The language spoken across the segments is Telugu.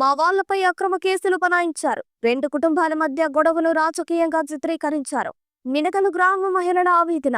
మా వాళ్ళపై అక్రమ కేసులు బనాయించారు. రెండు కుటుంబాల మధ్య గొడవలు రాజకీయంగా చిత్రీకరించారు. మినగలు గ్రామ మహిళల ఆవేదన.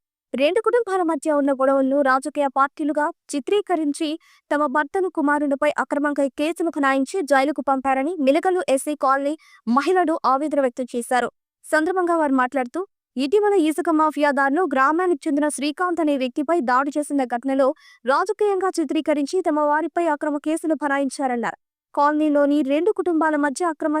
రెండు కుటుంబాల మధ్య ఉన్న గొడవలను రాజకీయ పార్టీలుగా చిత్రీకరించి తమ భర్తను కుమారునిపై అక్రమంగా కేసులు ఖనాయించి జైలుకు పంపారని మిలకలు ఎస్సీ కాలనీ మహిళలు ఆవేదన వ్యక్తం చేశారు. సందర్భంగా వారు మాట్లాడుతూ ఇటీవల ఇసుక మాఫియాదారులు గ్రామానికి చెందిన శ్రీకాంత్ అనే వ్యక్తిపై దాడి చేసిన ఘటనలో రాజకీయంగా చిత్రీకరించి తమ వారిపై అక్రమ కేసులు బనాయించారన్నారు. కాలనీలోని రెండు కుటుంబాల మధ్య అక్రమ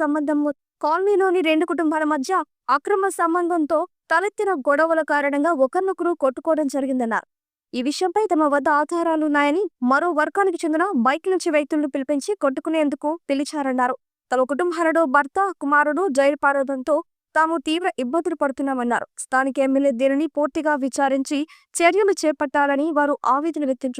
సంబంధం కాలనీలోని రెండు కుటుంబాల మధ్య అక్రమ సంబంధంతో తలెత్తిన గొడవల కారణంగా ఒకరినొకరు కొట్టుకోవడం జరిగిందన్నారు ఈ విషయంపై తమ వద్ద ఆధారాలున్నాయని మరో వర్గానికి చెందిన బైక్ నుంచి వ్యక్తులను పిలిపించి కొట్టుకునేందుకు పిలిచారన్నారు. తమ కుటుంబాలలో భర్త కుమారుడు జైలు పారడంతో తాము తీవ్ర ఇబ్బందులు పడుతున్నామన్నారు. స్థానిక ఎమ్మెల్యే దీనిని పూర్తిగా విచారించి చర్యలు చేపట్టాలని వారు ఆవేదన వ్యక్తం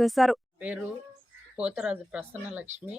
చేశారు. పేరు పోతరాజు ప్రసన్నలక్ష్మి.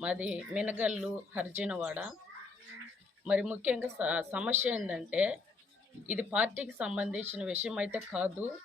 మాది మినగల్లు హర్జనవాడ మరి ముఖ్యంగా స- సమస్య ఏంటంటే ఇది పార్టీకి సంబంధించిన విషయం అయితే కాదు.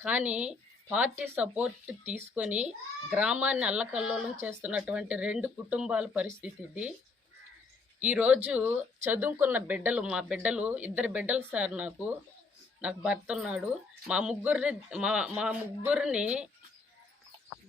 కానీ పార్టీ సపోర్ట్ తీసుకొని గ్రామాన్ని అల్లకల్లోలం చేస్తున్నటువంటి రెండు కుటుంబాల పరిస్థితి ఇది. ఈరోజు చదువుకున్న బిడ్డలు మా బిడ్డలు ఇద్దరు బిడ్డలు సార్ నాకు. నాకు భర్త ఉన్నాడు. మా ముగ్గురిని మా మా ముగ్గురిని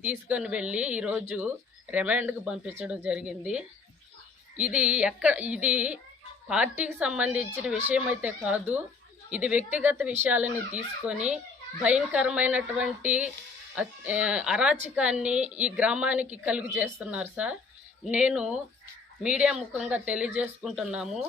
తీసుకొని వెళ్ళి ఈరోజు రిమాండ్కి పంపించడం జరిగింది. ఇది ఎక్కడ ఇది పార్టీకి సంబంధించిన విషయం అయితే కాదు. ఇది వ్యక్తిగత విషయాలని తీసుకొని భయంకరమైనటువంటి అరాచకాన్ని ఈ గ్రామానికి కలుగు చేస్తున్నారు సార్. నేను మీడియా ముఖంగా తెలియజేసుకుంటున్నాము.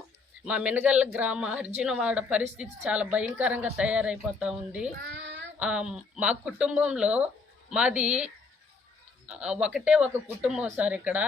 మా మినగల్ల గ్రామ అర్జునవాడ పరిస్థితి చాలా భయంకరంగా తయారైపోతూ ఉంది. మా కుటుంబంలో మాది ఒకటే ఒక కుటుంబం సార్ ఇక్కడ.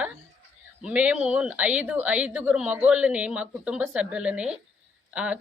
మేము ఐదు ఐదుగురు మగోళ్ళని మా కుటుంబ సభ్యులని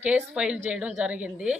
కేసు ఫైల్ చేయడం జరిగింది.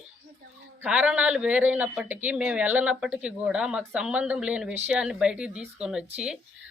కారణాలు వేరైనప్పటికీ మేము వెళ్ళనప్పటికీ కూడా మాకు సంబంధం లేని విషయాన్ని బయటికి తీసుకొని వచ్చి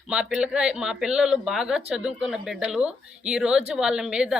మా పిల్లకాయ మా పిల్లలు బాగా చదువుకున్న బిడ్డలు ఈరోజు వాళ్ళ మీద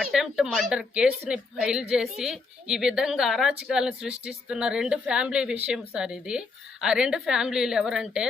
అటెంప్ట్ మర్డర్ కేసుని ఫైల్ చేసి ఈ విధంగా అరాచకాలను సృష్టిస్తున్న రెండు ఫ్యామిలీ విషయం సార్ ఇది. ఆ రెండు ఫ్యామిలీలు ఎవరంటే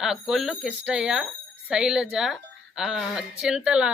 ఆ, Kollu Kistaiah Sailaja Chintala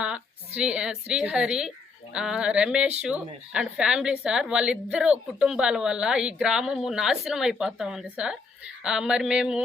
Sri Srihari Ramesh and family sir వాళ్ళిద్దరు కుటుంబాల వల్ల ఈ గ్రామము నాశనం అయిపోతా ఉంది సార్. మరి మేము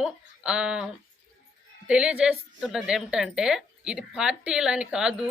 తెలియజేస్తున్నది ఏమిటంటే ఇది పార్టీలని కాదు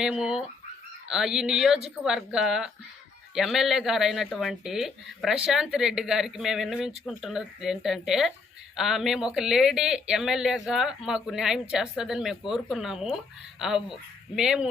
మేము ఈ నియోజకవర్గ ఎమ్మెల్యే గారు అయినటువంటి ప్రశాంత్ రెడ్డి గారికి మేము విన్నవించుకుంటున్నది ఏంటంటే మేము ఒక లేడీ ఎమ్మెల్యేగా మాకు న్యాయం చేస్తుందని మేము కోరుకున్నాము. మేము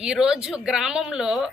ఈరోజు గ్రామంలో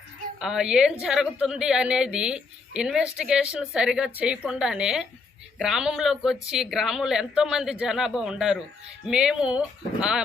ఏం జరుగుతుంది అనేది ఇన్వెస్టిగేషన్ సరిగా చేయకుండానే గ్రామంలోకి వచ్చి గ్రామంలో ఎంతోమంది జనాభా ఉండారు. మేము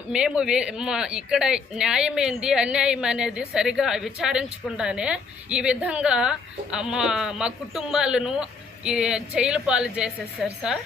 మేము మా- ఇక్కడ న్యాయం ఏంది అన్యాయం అనేది సరిగా విచారించకుండానే ఈ విధంగా మా మా కుటుంబాలను ఈ జైలు పాలు చేసేసారు సార్.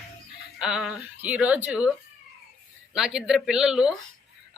ఈరోజు నాకు ఇద్దరు పిల్లలు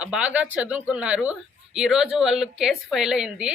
బాగా చదువుకున్నారు. ఈరోజు వాళ్ళు కేసు ఫైల్ అయింది.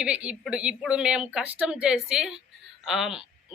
ఇవి ఇప్పుడు ఇప్పుడు మేము కష్టం చేసి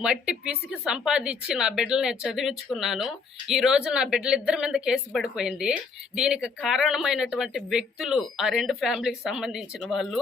మట్టి పిసికి సంపాదించి నా బిడ్డలు నేను చదివించుకున్నాను. ఈరోజు నా బిడ్డలిద్దరి మీద కేసు పడిపోయింది. దీనికి కారణమైనటువంటి వ్యక్తులు ఆ రెండు ఫ్యామిలీకి సంబంధించిన వాళ్ళు.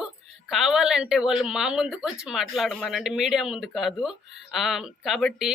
కావాలంటే వాళ్ళు మా ముందుకు వచ్చి మాట్లాడమనండి. మీడియా ముందు కాదు. కాబట్టి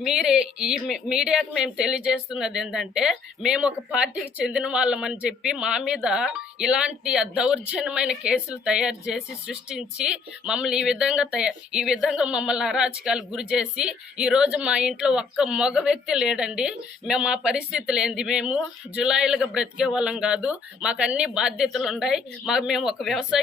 మీరే ఈ మీ- మీడియాకు మేము తెలియజేస్తున్నది ఏంటంటే మేము ఒక పార్టీకి చెందిన వాళ్ళమని చెప్పి మా మీద ఇలాంటి దౌర్జన్యమైన కేసులు తయారు చేసి సృష్టించి మమ్మల్ని ఈ విధంగా తయారు ఈ విధంగా మమ్మల్ని అరాచకాలు గురి చేసి ఈరోజు మా ఇంట్లో ఒక్క మగ వ్యక్తి లేడండి. మేము ఆ పరిస్థితులు ఏంది మేము జులైలుగా బ్రతికే వాళ్ళం కాదు. మాకు అన్ని బాధ్యతలు ఉన్నాయి. మాకు మేము ఒక వ్యవసాయ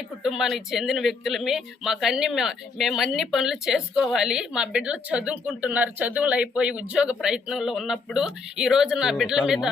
కుటుంబానికి చెందిన వ్యక్తులమే. మాకు అన్ని మేము అన్ని పనులు చేసుకోవాలి. మా బిడ్డలు చదువుకుంటున్నారు. చదువులు అయిపోయి ఉద్యోగ ప్రయత్నంలో ఉన్నప్పుడు ఈ రోజు నా బిడ్డల మీద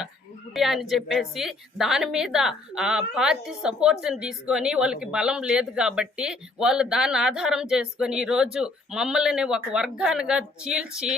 అని చెప్పేసి దాని మీద ఆ పార్టీ సపోర్ట్ని తీసుకొని వాళ్ళకి బలం లేదు కాబట్టి వాళ్ళు దాన్ని ఆధారం చేసుకొని ఈరోజు మమ్మల్ని ఒక వర్గానిగా చీల్చి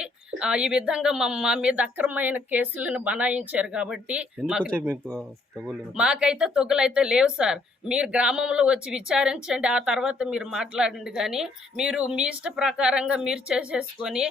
ఈ విధంగా మా మీద అక్రమమైన కేసులను బనాయించారు కాబట్టి మాకైతే తొగులైతే లేవు సార్. మీరు గ్రామంలో వచ్చి విచారించండి ఆ తర్వాత మీరు మాట్లాడండి కానీ మీరు మీ ఇష్ట ప్రకారంగా మీరు చేసేసుకొని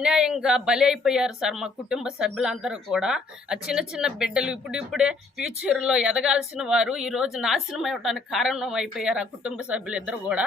అన్యాయంగా బలి అయిపోయారు సార్ మా కుటుంబ సభ్యులందరూ కూడా. ఆ చిన్న చిన్న బిడ్డలు ఇప్పుడిప్పుడే ఫ్యూచర్లో ఎదగాల్సిన వారు ఈరోజు నాశనం అవ్వడానికి కారణం అయిపోయారు ఆ కుటుంబ సభ్యులు ఇద్దరు కూడా.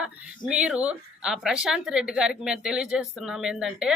మీరు ఆ ప్రశాంత్ రెడ్డి గారికి మేము తెలియజేస్తున్నాం ఏంటంటే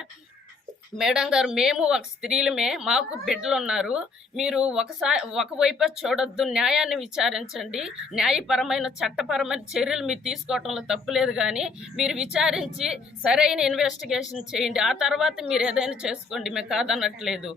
మేడం గారు మేము ఒక స్త్రీలమే మాకు బిడ్డలు ఉన్నారు మీరు ఒకసారి ఒకవైపు చూడొద్దు న్యాయాన్ని విచారించండి. న్యాయపరమైన చట్టపరమైన చర్యలు మీరు తీసుకోవటంలో తప్పులేదు కానీ మీరు విచారించి సరైన ఇన్వెస్టిగేషన్ చేయండి. ఆ తర్వాత మీరు ఏదైనా చేసుకోండి మేము కాదనట్లేదు.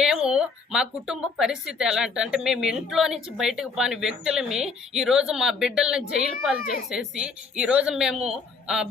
మేము మా కుటుంబ పరిస్థితి ఎలాంటి మేము ఇంట్లో నుంచి బయటకు పాని వ్యక్తులమి ఈరోజు మా బిడ్డల్ని జైలు పాలు చేసేసి ఈరోజు మేము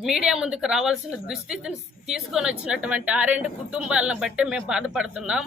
మీడియా ముందుకు రావాల్సిన దుస్థితిని తీసుకొని వచ్చినటువంటి ఆ రెండు కుటుంబాలను బట్టి మేము బాధపడుతున్నాం.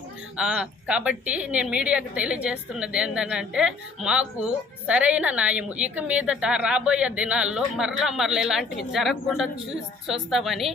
కాబట్టి నేను మీడియాకు తెలియజేస్తున్నది ఏంటంటే మాకు సరైన న్యాయము. ఇక మీదట రాబోయే దినాల్లో మరలా మరల ఇలాంటివి జరగకుండా చూ చూస్తామని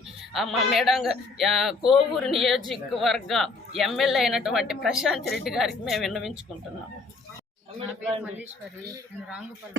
మా మేడం కోవూరు నియోజకవర్గ ఎమ్మెల్యే అయినటువంటి ప్రశాంత్ రెడ్డి గారికి మేము విన్నవించుకుంటున్నాం. నా పేరు నేను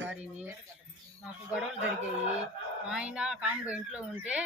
వారిని మాకు గొడవలు జరిగాయి. ఆయన కామ్గా ఇంట్లో ఉంటే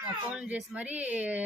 ఫోన్లు ఫోన్ చేసి మరీ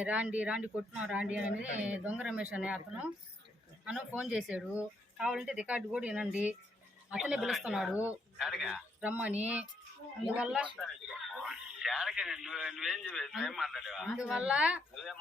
రాండి రాండి కొట్టున్నాం రాండి అని దొంగ రమేష్ అనే అతను అను ఫోన్ చేశాడు. కావాలంటే రికార్డు కూడా వినండి. అతనే పిలుస్తున్నాడు. రమ్మని. అందువల్ల అందువల్ల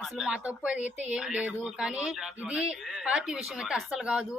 అసలు మా తప్పు అయితే ఏం లేదు. కానీ ఇది పార్టీ విషయం అయితే అస్సలు కాదు.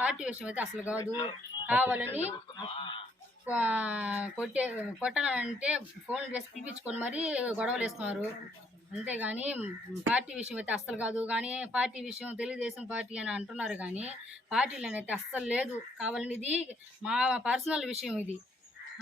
పార్టీ విషయం అయితే అసలు కాదు. కావాలని కొట్టే కొట్టాలంటే ఫోన్ చేసి పిలిపించుకొని మరీ గొడవలు వేస్తున్నారు అంతేగాని పార్టీ విషయం అయితే అస్సలు కాదు. కానీ పార్టీ విషయం తెలుగుదేశం పార్టీ అని అంటున్నారు కానీ పార్టీలు అయితే అస్సలు లేదు. కావాలని ఇది మా పర్సనల్ విషయం ఇది.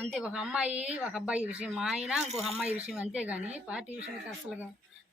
అంతే ఒక అమ్మాయి ఒక అబ్బాయి విషయం మా ఆయన ఇంకొక అమ్మాయి విషయం అంతేగాని పార్టీ విషయం అయితే అస్సలు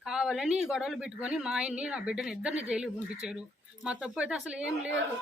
కావాలని గొడవలు పెట్టుకొని మా ఆయన్ని నా బిడ్డని ఇద్దరిని జైలుకి పంపించారు. మా తప్పు అయితే అసలు ఏం లేదు.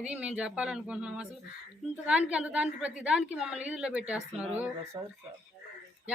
ఇది మేము చెప్పాలనుకుంటున్నాం అసలు ఇంత దానికి అంత దానికి ప్రతి దానికి మమ్మల్ని వీధుల్లో పెట్టేస్తున్నారు.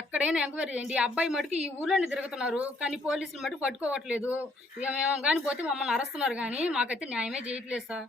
ఎక్కడైనా ఎంక్వైరీ చేయండి. ఈ అబ్బాయి మటుకు ఈ ఊర్లోనే తిరుగుతున్నారు. కానీ పోలీసులు మటుకు పట్టుకోవట్లేదు. ఇక మేము కానీ పోతే మమ్మల్ని అరెస్తున్నారు కానీ మాకైతే న్యాయమే చేయట్లేదు సార్.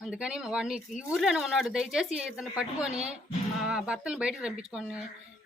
అందుకని వాడిని ఈ ఊర్లోనే ఉన్నాడు. దయచేసి ఇతను పట్టుకొని మా భర్తను బయటకు పంపించుకోండి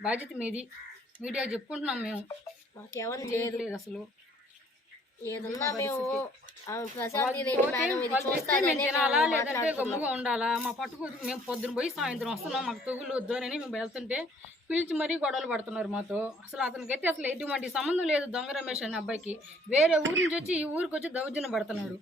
బాధ్యత మీది. మీడియా చెప్పుకుంటున్నాం మేము. మాకెవరు చేయట్లేదు అసలు. ఏదన్నా మేము ప్రశాంతి రెడ్డి మేడం ఇది చూస్తారని తినాలా లేదంటే. గమ్ముగా ఉండాలా? మా పట్టుకు మేము పొద్దున పోయి సాయంత్రం వస్తున్నాం. మాకు తగులు వద్దు అని మేము వెళ్తుంటే పిలిచి మరీ గొడవలు పడుతున్నారు మాతో. అసలు అతనికైతే అసలు ఎటువంటి సంబంధం లేదు దొంగ రమేష్ అనే అబ్బాయికి. వేరే ఊరి నుంచి వచ్చి ఈ ఊరికి వచ్చి దౌర్జన్యం పడుతున్నాడు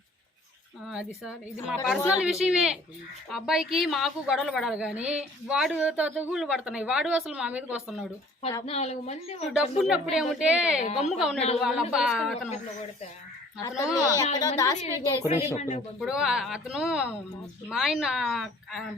అది సార్. ఇది మా పర్సనల్ విషయమే. అబ్బాయికి మాకు గొడవలు పడాలి కానీ వాడు తగులు పడుతున్నాయి. వాడు అసలు మా మీదకి వస్తున్నాడు. ఇప్పుడు డబ్బు ఉన్నప్పుడు ఏమంటే గమ్ముగా ఉన్నాడు వాళ్ళ అబ్బా అతను. ఇప్పుడు అతను మా ఆయన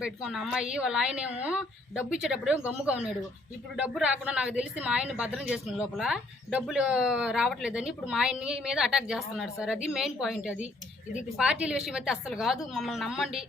పెట్టుకున్న అమ్మాయి వాళ్ళ ఆయన ఏమో డబ్బు ఇచ్చేటప్పుడు ఏమో గమ్ముగా ఉన్నాడు. ఇప్పుడు డబ్బు రాకుండా నాకు తెలిసి మా ఆయన్ని భద్రం చేసుకున్న లోపల డబ్బులు రావట్లేదని ఇప్పుడు మా ఆయన్ని మీద అటాక్ చేస్తున్నాడు సార్. అది మెయిన్ పాయింట్ అది. ఇది పార్టీల విషయం అయితే అస్సలు కాదు. మమ్మల్ని నమ్మండి.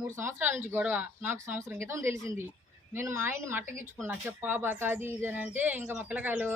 మూడు సంవత్సరాల నుంచి గొడవ నాకు సంవత్సరం క్రితం తెలిసింది. నేను మా ఆయన్ని మట్టగించుకున్నా. చెప్పా బాక అది ఇది అని అంటే ఇంకా మా పిల్లకాయలు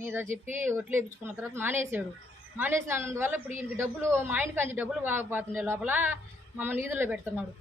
మీద చెప్పి ఒట్లు వేయించుకున్న తర్వాత మానేసాడు మానేసినందువల్ల ఇప్పుడు ఇంక డబ్బులు మా ఆయన కాంచి డబ్బులు బాగపోతుండే లోపల మమ్మల్ని వీధుల్లో పెడుతున్నాడు.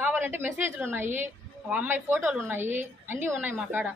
కావాలంటే మెసేజ్లు ఉన్నాయి అమ్మాయి ఫోటోలు ఉన్నాయి అన్నీ ఉన్నాయి మా కాడ.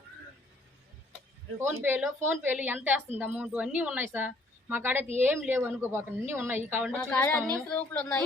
ఫోన్పేలో ఫోన్పేలో ఎంత వేస్తుంది అమౌంట్? అన్నీ ఉన్నాయి సార్. మా కాడ అయితే ఏం లేవు అనుకోబాకండి అన్నీ ఉన్నాయి. కావాలంటే ప్రూఫ్లు ఉన్నాయి.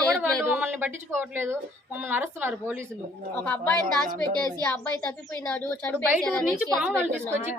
కూడా వాళ్ళు. మమ్మల్ని పట్టించుకోవట్లేదు. మమ్మల్ని అరుస్తున్నారు పోలీసులు. ఒక అబ్బాయిని దాచిపెట్టేసి అబ్బాయి తప్పిపోయినాడు బయట నుంచి పాములు. తీసుకొచ్చి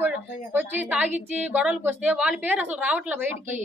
వచ్చి తాగిచ్చి గొడవలకు వస్తే వాళ్ళ పేరు అసలు రావట్లే బయటికి.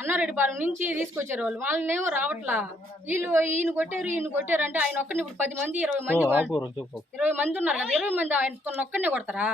అన్నారెడ్డిపాలెం నుంచి తీసుకొచ్చారు వాళ్ళు. వాళ్ళనేమో రావట్లా. వీళ్ళు ఈయన కొట్టారు ఈయన కొట్టారు అంటే ఆయన ఒక్కరిని ఇప్పుడు పది మంది ఇరవై మంది ఇరవై మంది ఉన్నారు కదా ఇరవై మంది ఆయన ఒక్కరినే కొడతారా?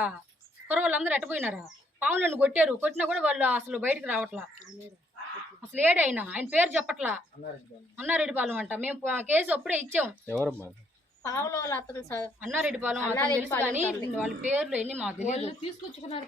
కురవాళ్ళందరూ ఎట్టపోయినారా? పాములను కొట్టారు. కొట్టినా కూడా వాళ్ళు అసలు బయటికి రావట్లా. అసలు ఏడు ఆయన ఆయన పేరు చెప్పట్లా. అన్నారెడ్డిపాలెం అంట. మేము కేసు అప్పుడే ఇచ్చాం. పావుల వాళ్ళ అతను అన్నారెడ్డిపాలెం కానీ వాళ్ళ పేర్లు ఎన్ని మాకు తెలియదు తీసుకొచ్చుకున్నారు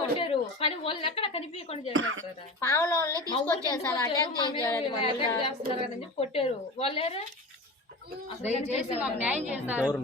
కొట్టారు. కానీ వాళ్ళు ఎక్కడ కనిపించకుండా చేసేస్తారు పావుల వాళ్ళని తీసుకొచ్చారు సార్. అటాక్ చేశారు అటాక్ చేస్తున్నారు అని చెప్పి కొట్టారు. వాళ్ళేరే దయచేసి మాకు న్యాయం చేస్తారు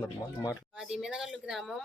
మాది మినగల్లు గ్రామం.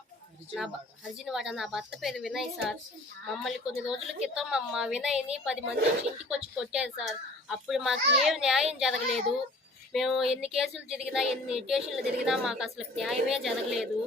నా హర్జినవాడ నా భర్త పేరు వినయ్ సార్. మమ్మల్ని కొన్ని రోజుల క్రితం మా వినయ్ని పది మంది వచ్చి ఇంటికి వచ్చి కొట్టారు సార్. అప్పుడు మాకు ఏం న్యాయం జరగలేదు. మేము ఎన్ని కేసులు తిరిగినా ఎన్ని స్టేషన్లు తిరిగినా మాకు అసలు న్యాయమే జరగలేదు.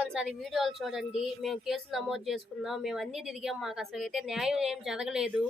ఒకసారి వీడియోలు చూడండి. మేము కేసు నమోదు చేసుకున్నాం. మేము అన్నీ తిరిగాం. మాకు అసలు అయితే న్యాయం ఏం జరగలేదు.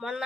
మొన్న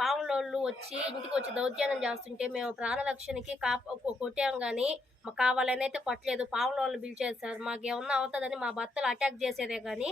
పాములోళ్ళు వచ్చి ఇంటికి వచ్చి దౌర్జన్యం చేస్తుంటే మేము ప్రాణరక్షణకి కాప కొ- కొట్టాం కానీ మాకు కావాలని అయితే కొట్టలేదు. పాములోళ్ళు పిలిచేది సార్. మాకు ఏమన్నా అవుతుందని మా భర్తలు అటాక్ చేసేదే కానీ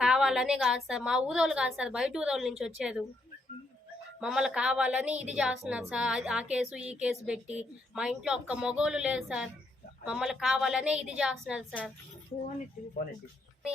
కావాలని కాదు సార్. మా ఊరోళ్ళు కాదు సార్. బయట ఊరోళ్ళ నుంచి వచ్చారు. మమ్మల్ని కావాలని ఇది చేస్తున్నారు సార్. ఆ- ఆ కేసు ఈ కేసు పెట్టి మా ఇంట్లో ఒక్క మగోళ్ళు లేదు సార్. మమ్మల్ని కావాలనే ఇది చేస్తున్నారు సార్.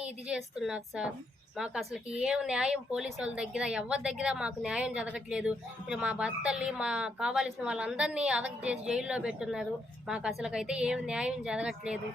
ఇది చేస్తున్నారు సార్. మాకు అసలుకి ఏం న్యాయం పోలీసు వాళ్ళ దగ్గర ఎవరి దగ్గర మాకు న్యాయం జరగట్లేదు. ఇప్పుడు మా భర్తల్ని మా కావాల్సిన వాళ్ళందరినీ అరెస్ట్ చేసి జైల్లో పెట్టున్నారు. మాకు అసలుకైతే ఏం న్యాయం జరగట్లేదు.